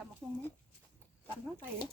ตำบักหุ่งนี่ตำเข้าไปเลย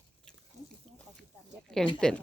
แกงเส้น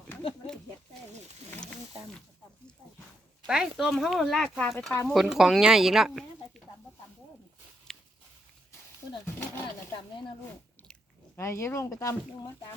ไปต้มห้องลากพาไปตามคนของใหญ่อีกแล้วคุณน่ะแม่น่ะจำได้นะลูกไปเยี่ยลุงไปตลุงมาตาม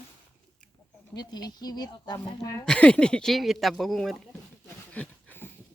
ำวิถีชีวิตตำนะคะนี่ชีวิตตำบักหุ่งมาดิ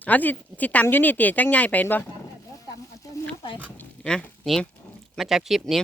เอาที่ที่ตำอยู่นี่เตี๋ยจังใหญ่ไปเห็นบ่แล้วตำเอาเจ้าเนื้อไป อะนี่มาจับคลิปนี่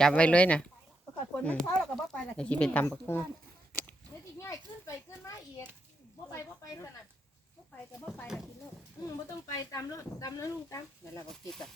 จับไว้เลยนะปรากฏผลมันเช้าแล้วก็บ่ไปแล้วเดี๋ยวสิไปตำบักหุ่งเดี๋ยวสิง่ายขึ้นไปขึ้นมาอีกบ่ไปบ่ไปสนามบ่ไปก็บ่ไปแล้วกินโลดอืมบ่ต้องไปตามรถตามแล้วลูกตามนั่นแหละบักจิกอะ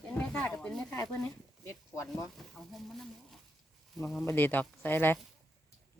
เป็นแม่ค้าก็เป็นแม่ค้าเพิ่นนี่เด็ดขวนบ่เอาห่มมันนำมันบ่ดีดอกใส่อะไร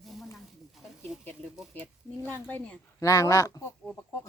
ห่มมันนั่งกินต้องกินเผ็ดหรือบ่เผ็ดนิ่งล่างไปเนี่ยล่างละโคกโอบักโคก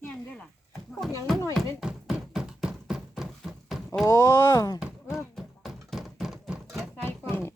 แห้งด้วยล่ะโคกหยังน้อยๆนี่โอ้ใส่ก็นี่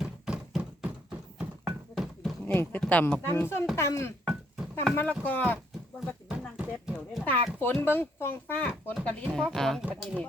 นี่คือตำบักหุ่งตำส้มตำตำมะละกอบ่ว่าสิมันนั่งเซ็ตเดียวได้ล่ะตากฝนเบิ่งฟองฟ้าฝนกะลิ้นพอฝนบัดนี้นี่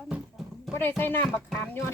บ่ได้ใส่น้ำบักขามย้อน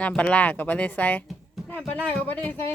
น้ำปลาร้าก็บ่ได้ใส่น้ำปลาร้าก็บ่ได้ใส่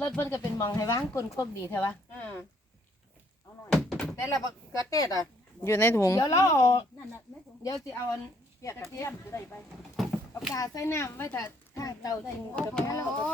รถเพิ่นก็เป็นหมองให้วางคนโคกดีแท้วะอ่าเอาหน่อยแต่ละบักเขือเทศอะอยู่ในถุงเดี๋ยวเราเอานั่นน่ะแม่ผมเดี๋ยวสิเอาอัน เปียกกระเทียมได้ไปเอากาใส่น้ำไว้ถ้าข้างเตากินกาแฟแล้วโอ้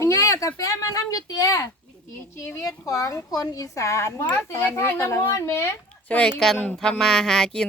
มีไงเอากาแฟมาน้ำอยู่เตี้ยวิถีชีวิตของคนอีสานบ่สิได้ข้างน้ำร้อนแหมช่วยกันทำมาหากิน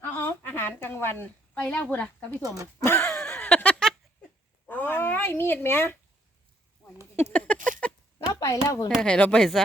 เอาเอาอาหารกลางวันไปแล้วพุ่นอะกับพี่สมอะโอ้ยมีดแหม่เรา ไปแล้วพุ่นให้เราไปซะ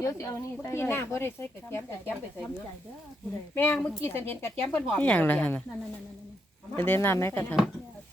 เดี๋ยวสิเอานี่ใส่พี่หไว้น้าบ่ได้ใส่กระเทียมกระเทียมไปใส่เนื้อใจเด้อผู้ใดแม่งเมื่อกี้ฉันเห็นกระเทียมเพิ่นหอมนี่อย่างไรฮะน่ะนั่นๆๆๆไปเล่นน้ำในกระถาง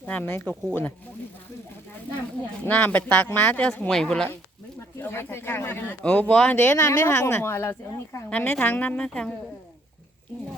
น้ำในกระคู่น่ะน้ำอีหยังน้ำไปตักมาเจ้าห่วยพุ่นละเอาไว้ใส่ข้างไว้นะโอ้บ่เด้น้ำในถังน่ะหัวเราสิเอานี่ข้างน้ำในถังน้ำในถังๆ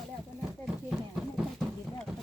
แล้วก็นั่งเต้นที่แม่ไม่ต้องกินแล้วก็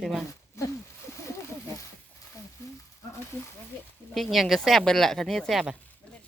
สิว่า มาสิว่าแล้วสิว่าเอาเอาสิพริกหยังก็แซ่บเบิ่นละคันนี้แซ่บอะ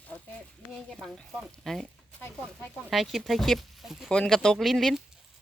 เอาแต่นี่แค่บังกล้องไอ้ถ่ายกล้องถ่ายกล้องถ่ายคลิปถ่ายคลิปฝนกระตกลิ้นลิ้น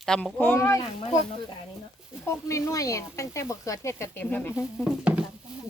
ตำบักโอ้หุ่งยล้างมาพแล้ววกเนาะกานี่เนาะพกน้อยๆตั้งแต่บักเขือเทศก็เต็มแล้วแม่สิ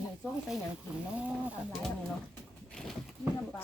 ให้ส้มใส่หยังกินเนาะกาแฟนี่เนาะ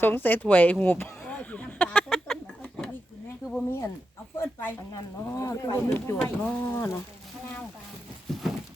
สงสัยถ้วยหูบคือบ่มีอันเอาเฟิ้นไปอันนั้นเนาะคือบ่มีจวดเนาะเนาะ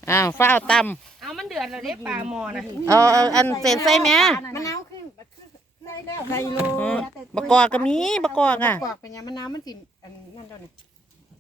อ้าวฟ้าวตเอามันเดือดแล้วเด้ปลาหมอนะำเอาเอาอันเส้นใส่แม่มะนาวขึ้นบักขึ้นได้แล้วไข่โลอืมบักกอกก็มีบักกอกอะกอกเป็นยังมะนาวมันสิอันนั่นแล้วนี่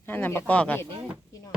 นั่นน่ะบักกอกอะเด็ดนี่พี่น้อง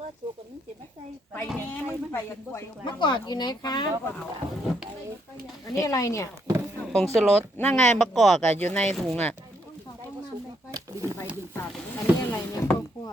บ่สุกกันสิมาใส่ไปแม่มันไปอันบ่สุกมะกอกอยู่ไหนคะอันนี้อะไรเนี่ยผงสุรสนั่นไงบักกอกอะอยู่ในถุงอะดึงไปดึงปากอันนี้อะไรเนี่ยข้าวคั่ว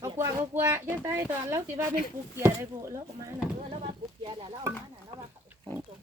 เอากลัวเอากลัวอย่าใส่ตอนเราสิว่าเป็นปูเกียร์ได้ผู้แล้วก็มาน่ะเออแล้วว่าปุ๊บเสียแล้วแล้วเอามาน่ะแล้วว่า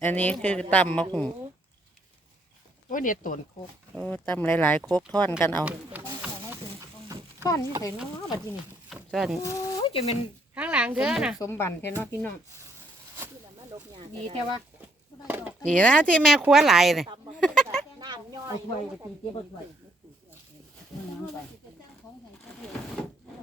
อันนี้คือตำมะหุ่งโอ้เด็ดตนโคกโอ้ตำหลายๆโคกท่อนกันเอาก้อนนี่ใส่เนาะบัดนี้ท่อนโอ้ยจะเป็นข้างหลังเด้อน่ะสมบัติแท้เนาะพี่น้องดีแท้ว่าดีนะที่แม่ครัวหลายเนี่ยน้ำย่อย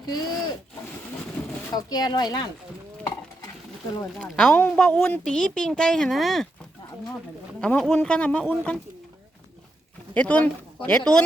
ถ้วยก็สิเก็บถ้วยคือเขาแก่ร้อยล้านก็โรยว่าเอาบ่อุ่นตีปิ้งไก่หั่นนะเอามาอุ่นก่อนเอามาอุ่นก่อนเยายตุนเยายตุน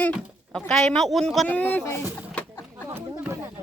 เอาไก่มาอุ่นก่อน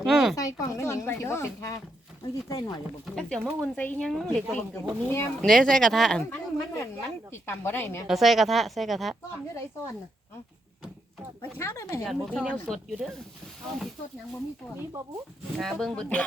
อืมใส่กล่องนั่นนี่มันสิบ่เป็นท่าเอาสิใส่หน่อยบ่จักเสียวมาอุ่นใส่อีหยังเหล็กปิ่งกับบ่มีเนี่ยเดี๋ยวใส่กระทะอันมันมันมันมันสิตำบ่ได้แหมเอาใส่กระทะใส่กระทะซ่อนอยู่ไดซ่อนน่ะ ไปเช้าได้ไหมอเห็ย่านบ่มีแนวสดอยู่เด้อเอาสิสดหยังบ่มีซ่อนมีบ่บุหาเบิ่งเบิดเบิด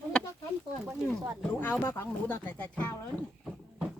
บ่มีจักคันซ่อนบ่สิซ่อนหนูเอามาของหนูตั้งแต่แต่เช้าแล้วนี่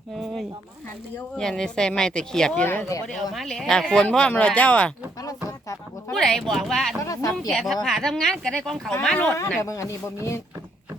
เฮ้ยหันเดียวเออยันได้ใส่ไม้แต่เขียบอยู่เลยก็บ่ได้เอามาแล้วตากฝนพร้อมเลยเจ้าอะโทรศัพท์ครับโอ้โทรผู้ใดบอกว่านุ่มแขกผ่าทำงานก็ได้กองเขามาโลดเดี๋ยน่ะวมึงอันนี้บ่มี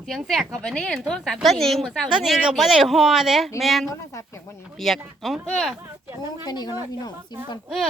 เสียงแทรกเข้าไปในโทรศัพท์ต้นนี้มื้อเช้าต้นนี้ก็บ่ได้ห่อเด้แม่นโทรศัพท์เปียกบ่นี่เปียกเอ๋อเออโอ้แค่นี้ก็เนาะพี่น้องซิมก่อนเออ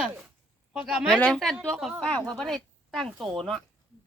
พอกลับมาจังซั่นตัวขอฟ้าวก็บ่ได้ตั้งโตเนาะ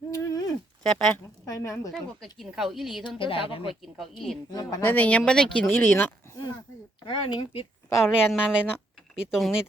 อืมใช่ไปใส่แม่เบิดนั่นก็กินข้าวอีหลีทนตัวสาวบ่ค่อยกินข้าวอีหลีนนั่นนี่ยังไม่ได้กินอีหลีเนาะ แล้วอันนี้ปิด เปล่าแลนมาเลยเนาะปีตรงนี้